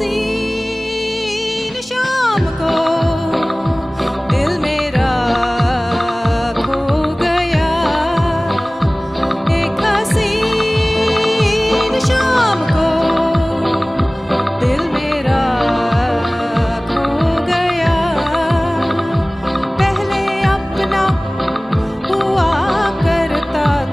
see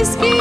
whiskey.